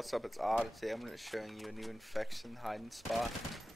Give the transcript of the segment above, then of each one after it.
what's up? It's Odd. Today I'm going to be showing you a new infection hiding spot.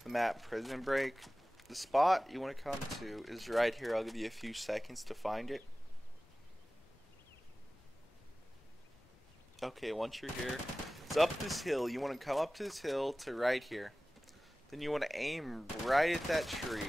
The map Prison Break. The spot you want to come to is right here. I'll give you a few seconds to find it. Okay, once you're here, it's up this hill. You want to come up to this hill to right here. Then you want to aim right at that tree.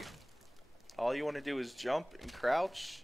All you want to do is jump and crouch,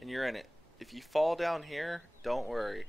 and you're in it. If you fall down here, don't worry.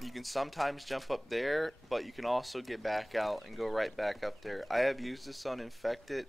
You can sometimes jump up there, but you can also get back out and go right back up there. I have used this on Infected.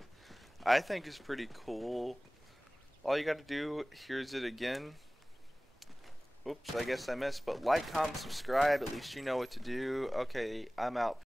I think it's pretty cool. All you got to do, here's it again. Oops, I guess I missed, but like, comment, subscribe. At least you know what to do. Okay, I'm out.